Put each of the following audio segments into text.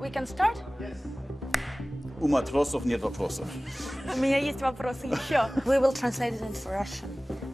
We can start? Yes. У матросов нет вопросов. У меня есть вопросы еще. We will translate it into Russian.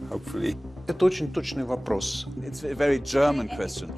Hopefully. Это очень точный вопрос. It's a very German question.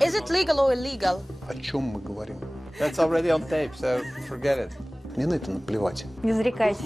Is it legal or illegal? О чем мы говорим? That's already on tape, so forget it. Мне на это наплевать. Не зарекайтесь.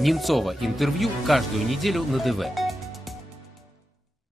Немцова интервью каждую неделю на ДВ.